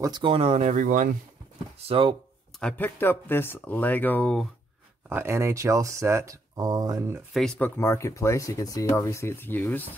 What's going on everyone? So I picked up this Lego uh, NHL set on Facebook Marketplace. You can see obviously it's used.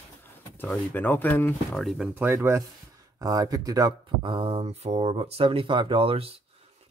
It's already been open, already been played with. Uh, I picked it up um, for about $75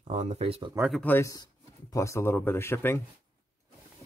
on the Facebook Marketplace, plus a little bit of shipping.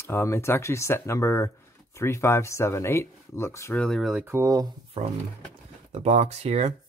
Um, it's actually set number 3578. Looks really, really cool from the box here.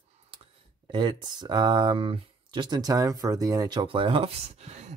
It's um, just in time for the NHL playoffs.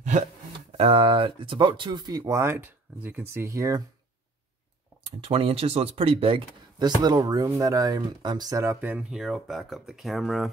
uh, it's about two feet wide, as you can see here, and 20 inches, so it's pretty big. This little room that I'm I'm set up in here, I'll back up the camera.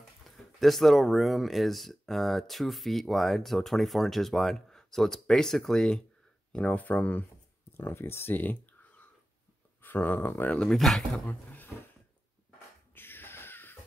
This little room is uh, two feet wide, so 24 inches wide. So it's basically, you know, from I don't know if you can see, from let me back up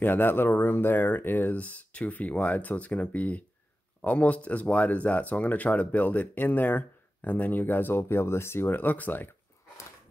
yeah, that little room there is two feet wide, so it's going to be almost as wide as that. So I'm going to try to build it in there, and then you guys will be able to see what it looks like.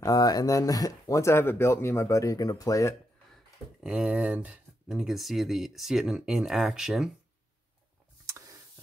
Uh, and then once I have it built, me and my buddy are going to play it, and then you can see the see it in, in action.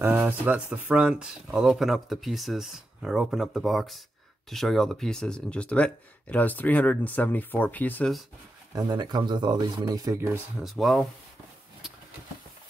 Uh, so that's the front. I'll open up the pieces, or open up the box to show you all the pieces in just a bit. It has 374 pieces. And then it comes with all these minifigures as well.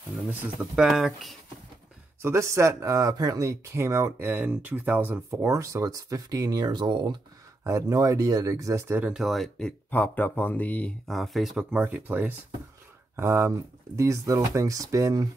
And then this is the back. So this set uh, apparently came out in 2004, so it's 15 years old. I had no idea it existed until I, it popped up on the uh, Facebook Marketplace. Um, these little things spin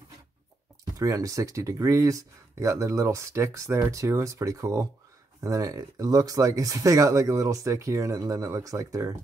360 degrees. They got their little sticks there too. It's pretty cool. And then it, it looks like they got like a little stick here, and, and then it looks like they're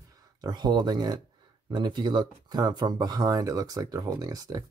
they're holding it. And then if you look kind of from behind, it looks like they're holding a stick.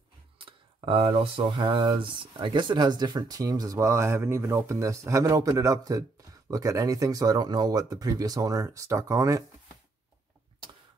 Uh, it also has, I guess it has different teams as well. I haven't even opened this. I haven't opened it up to look at anything, so I don't know what the previous owner stuck on it.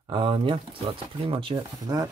Um, yeah, so that's pretty much it for that.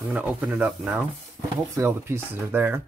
I'm going to open it up now. Hopefully all the pieces are there.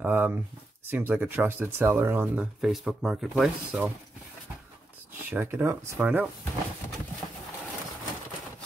Um, seems like a trusted seller on the Facebook Marketplace, so let's check it out. Let's find out.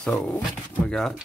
So we got,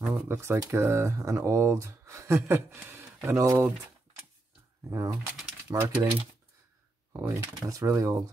well, it looks like uh, an old, an old, you know, marketing. Holy, that's really old.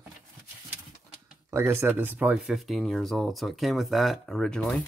Like I said, this is probably 15 years old. So it came with that originally.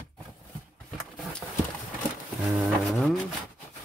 Um,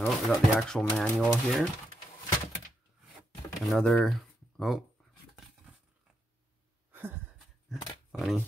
oh, we got the actual manual here. Another, oh, funny.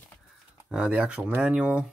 Uh, the actual manual.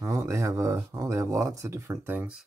Oh, they have a. Oh, they have lots of different things.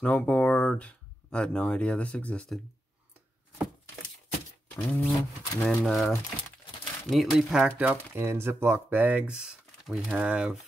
Snowboard. I had no idea this existed. And then uh, neatly packed up in Ziploc bags, we have.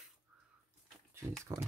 Jeez, come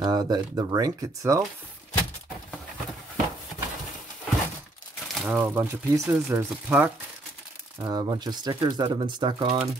on. Uh, the the rink itself. Oh, a bunch of pieces. There's a puck. Uh, a bunch of stickers that have been stuck on.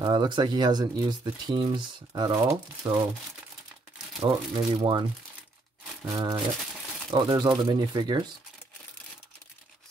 Uh, looks like he hasn't used the teams at all. So, oh, maybe one. Uh, yep. Oh, there's all the minifigures.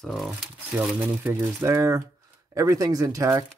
So, see all the minifigures there. Everything's intact.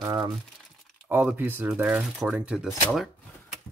Um, all the pieces are there according to the seller.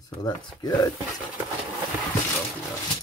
So that's good.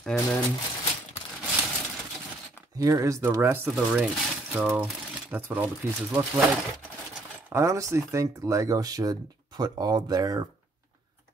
And then here is the rest of the rink. So that's what all the pieces look like. I honestly think Lego should put all their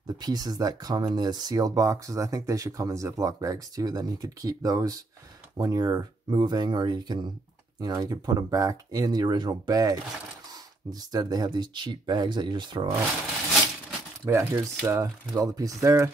the pieces that come in the sealed boxes. I think they should come in Ziploc bags too. Then you could keep those when you're moving or you can, you know, you can put them back in the original bags. Instead, they have these cheap bags that you just throw out. But yeah, here's, uh, here's all the pieces there.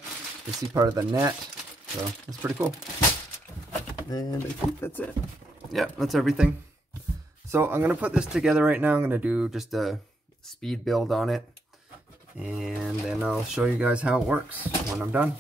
You see part of the net. So that's pretty cool. And I think that's it. Yeah, that's everything. So I'm going to put this together right now. I'm going to do just a speed build on it. And then I'll show you guys how it works when I'm done.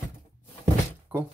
Cool.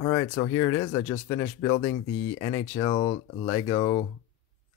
All right, so here it is. I just finished building the NHL Lego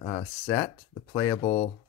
uh, set, the playable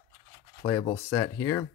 playable set here.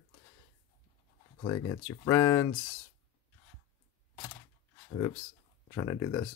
Play against your friends. Oops, I'm trying to do this.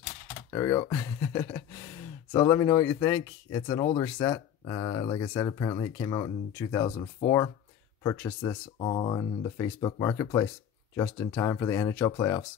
There we go. so let me know what you think. It's an older set. Uh, like I said, apparently it came out in 2004. Purchased this on the Facebook Marketplace just in time for the NHL playoffs.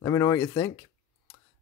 Let me know what you think.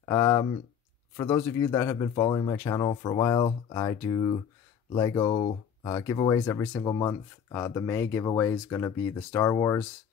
Um, for those of you that have been following my channel for a while, I do Lego uh, giveaways every single month. Uh, the May giveaway is going to be the Star Wars,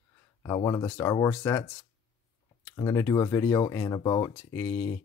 uh, one of the Star Wars sets. I'm going to do a video in about a,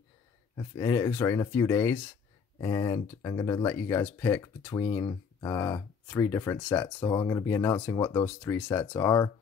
sorry, in a few days, and I'm going to let you guys pick between uh, three different sets. So I'm going to be announcing what those three sets are,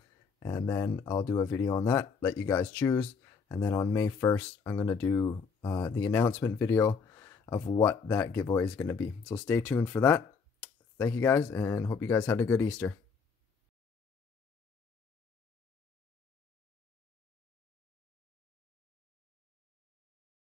and then I'll do a video on that, let you guys choose. And then on May 1st, I'm going to do uh, the announcement video of what that giveaway is going to be. So stay tuned for that. Thank you guys and hope you guys had a good Easter.